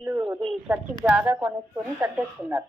ఇల్లు ఇది చర్చి జాగా కొనేసుకొని కట్టేసుకున్నారు.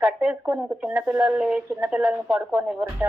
కట్టేసుకొని ఇంక చిన్నపిల్లల్ని చిన్నపిల్లల్ని పడుకొని ఇవ్వరట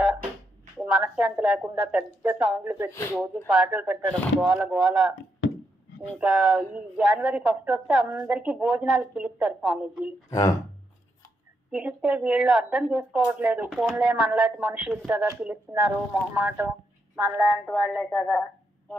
ఈ మనశ్శాంతి లేకుండా పెద్ద సౌండ్లు పెట్టి రోజు పాటలు పెట్టడం గోల గోల. ఇంకా ఈ జనవరి ఫస్ట్ వస్తే అందరికి భోజనాలు పిలుస్తారు స్వామీజీ. పిలిస్తే వీళ్ళు అర్థం చేసుకోవట్లేదు. ఫోన్లే మనలాంటి మనుషులు కదా పిలుస్తున్నారు మొహమాటం. మనలాంటి వాళ్ళే కదా.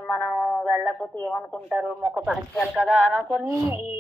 మనం వెళ్ళకపోతే ఏమనుకుంటారు? మొక్క పరిచయాలు కదా అనుకొని ఈ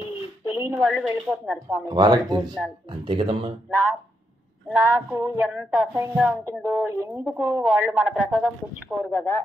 తెలియని వాళ్ళు వెళ్ళిపోతున్నారు స్వామి. వాళ్ళకి తెలుసు భోజనాలకి. అంతే కదమ్మా. నాకు ఎంత అసహ్యంగా ఉంటుందో ఎందుకు వాళ్ళు మన ప్రసాదం పుచ్చుకోరు కదా?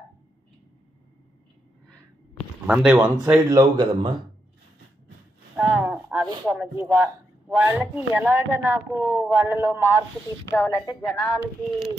మనది వన్ సైడ్ లవ్ కదమ్మా. అది స్వామిజీ వాళ్ళకి ఎలాగ నాకు వాళ్ళలో మార్పు తీసుకురావాలంటే జనాలకి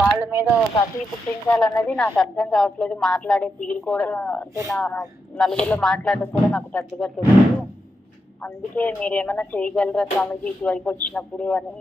వాళ్ళ మీద ఒక అసీ పుట్టించాలన్నది నాకు అర్థం కావట్లేదు. మాట్లాడే తీరు కూడా అంటే నా నలుగురిలో మాట్లాడడం కూడా నాకు పెద్దగా తెలియదు. అందుకే మీరు ఏమైనా చేయగలరా స్వామిజీ ఇటువైపు వచ్చినప్పుడు అని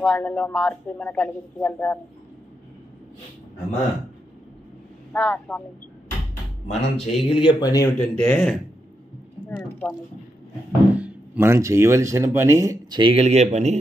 వాళ్ళలో మార్పు ఏమైనా కలిగించగలరా? అమ్మా. స్వామీజీ. మనం చేయగలిగే పని ఏమిటంటే మనం చేయవలసిన పని చేయగలిగే పని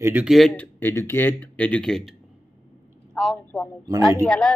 ఎడ్యుకేట్ ఎడ్యుకేట్ ఎడ్యుకేట్ అవును మన అది ఎలా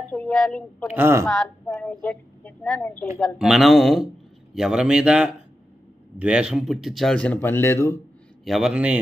ఇప్పుడు నేను చేయగలుగుతాను. మనం ఎవరి మీద ద్వేషం పుట్టించాల్సిన పని లేదు ఎవరిని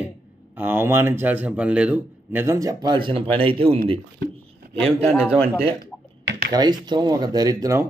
అవమానించాల్సిన పని లేదు నిజం చెప్పాల్సిన పని అయితే ఉంది. ఏమిటా నిజం అంటే క్రైస్తవం ఒక దరిద్రం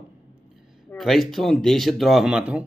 క్రైస్తవం దేశద్రోహ మతం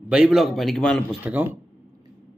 బైబిల్ ఒక పనికిమాలిన పుస్తకం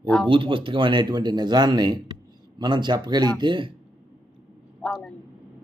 ఓ బూత్ పుస్తకం అనేటువంటి నిజాన్ని మనం చెప్పగలిగితే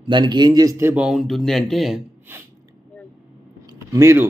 దానికి ఏం చేస్తే బాగుంటుంది అంటే. మీరు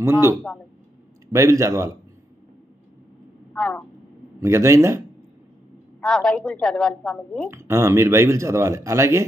ముందు. బైబిల్ చదవాలి మీకు అర్థమైందా బైబిల్ చదవాలి స్వామిజీ మీరు బైబిల్ చదవాలి అలాగే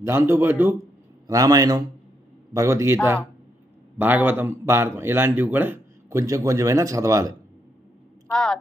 దాంతోపాటు రామాయణం భగవద్గీత. భాగవతం భారతం ఇలాంటివి కూడా కొంచెం కొంచెమైనా చదవాలి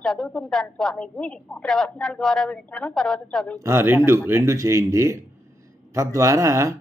చదువుతుంటాను స్వామీజీ ప్రవచనాల ద్వారా వింటాను తర్వాత చదువుతుంటాను రెండు. రెండు చేయండి తద్వారా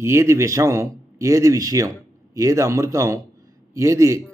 ఏది విషం ఏది విషయం ఏది అమృతం ఏది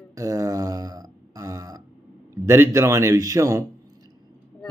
దరిద్రం అనే విషయం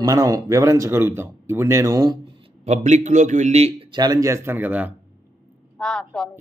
మనం వివరించగలుగుతాం. ఇప్పుడు నేను పబ్లిక్లోకి వెళ్ళి ఛాలెంజ్ చేస్తాను కదా.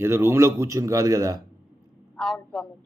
ఏదో రూమ్లో కూర్చుని కాదు కదా.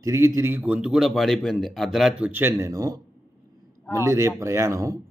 తిరిగి తిరిగి గొంతు కూడా పాడైపోయింది. అర్ధరాత్రి వచ్చాను నేను. మళ్ళీ రేపు ప్రయాణం.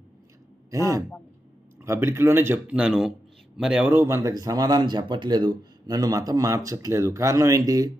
పబ్లిక్లోనే చెప్తున్నాను. మరి ఎవరు మన దగ్గర సమాధానం చెప్పట్లేదు నన్ను మతం మార్చట్లేదు. కారణం ఏంటి?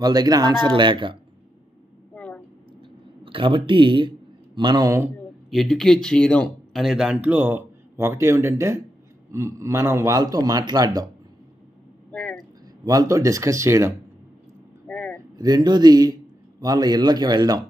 వాళ్ళ దగ్గర ఆన్సర్ లేక. కాబట్టి మనం ఎడ్యుకేట్ చేయడం అనే దాంట్లో ఒకటి ఏమిటంటే మనం వాళ్ళతో మాట్లాడడం. వాళ్ళతో డిస్కస్ చేయడం. రెండోది వాళ్ళ ఇళ్ళకి వెళ్ళడం.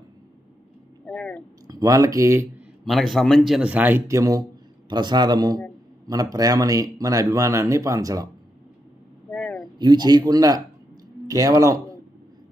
వాళ్ళకి మనకు సంబంధించిన సాహిత్యము ప్రసాదము మన ప్రేమని మన అభిమానాన్ని పంచడం. ఇవి చేయకుండా కేవలం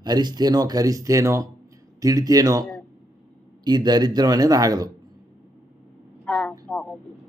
అరిస్తేనో కరిస్తేనో తిడితేనో ఈ దరిద్రం అనేది ఆగదు.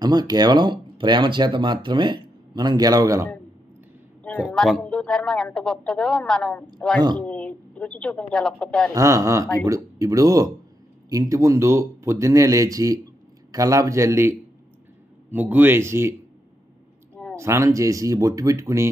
అమ్మ కేవలం ప్రేమ చేత మాత్రమే మనం గెలవగలం. ఆ, ఆ, ఇప్పుడు ఇప్పుడు ఇంటి ముందు పొద్దున్నే లేచి కల్లాపు చల్లి ముగ్గు వేసి స్నానం చేసి బొట్టు పెట్టుకుని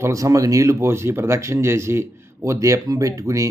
తులసమ్మకి నీళ్ళు పోసి ప్రదక్షిణ చేసి ఓ దీపం పెట్టుకుని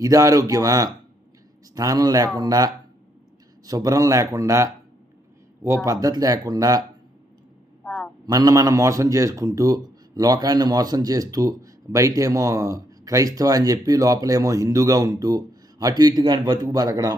ఇది ఆరోగ్యమా స్నానం లేకుండా శుభ్రం లేకుండా ఓ పద్ధతి లేకుండా మన మనం మోసం చేసుకుంటూ లోకాన్ని మోసం చేస్తూ బయటేమో క్రైస్తవ అని చెప్పి లోపలేమో హిందూగా ఉంటూ అటు ఇటుగా బతుకు బతకడం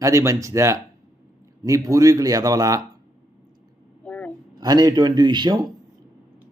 అది మంచిదా? నీ పూర్వీకులు ఎదవలా? అనేటువంటి విషయం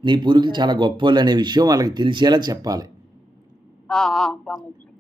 నీ పూర్వీకులు చాలా గొప్పోళ్ళు అనే విషయం వాళ్ళకి తెలిసేలా చెప్పాలి.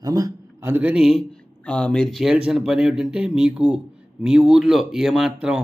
అమ్మా అందుకని మీరు చేయాల్సిన పని ఏమిటంటే మీకు మీ ఊర్లో ఏమాత్రం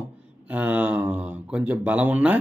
కొంచెం బలం ఉన్నా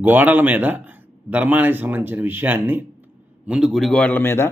గోడల మీద ధర్మానికి సంబంధించిన విషయాన్ని ముందు గుడి గోడల మీద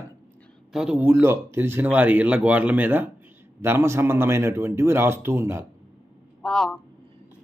తర్వాత ఊళ్ళో తెలిసిన వారి ఇళ్ళ గోడల మీద ధర్మ సంబంధమైనటువంటివి రాస్తూ ఉండాలి.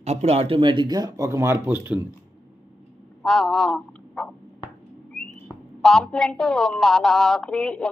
అప్పుడు ఆటోమేటిక్గా ఒక మార్పు వస్తుంది. పాంప్లెంట్ మన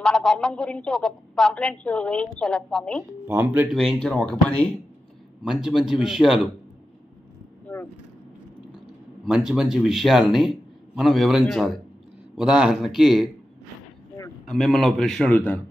మన ధర్మం గురించి ఒక పాంప్లెంట్స్ వేయించాలా స్వామి? పాంప్లెట్ వేయించడం ఒక పని మంచి మంచి విషయాలు. మంచి మంచి విషయాలని మనం వివరించాలి. ఉదాహరణకి. మిమ్మల్ని ఒక ప్రశ్న అడుగుతాను.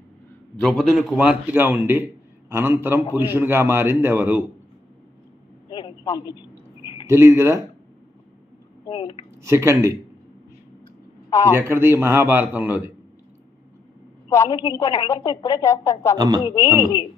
ద్రౌపదిని కుమార్తెగా ఉండి అనంతరం పురుషునిగా మారింది ఎవరు? తెలియదు కదా. సెకండ్. ఇది ఎక్కడిది? మహాభారతంలోది. స్వామికి ఇంకో నెంబర్తో ఇప్పుడే చేస్తాను స్వామి. ఇది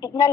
సిగ్నల్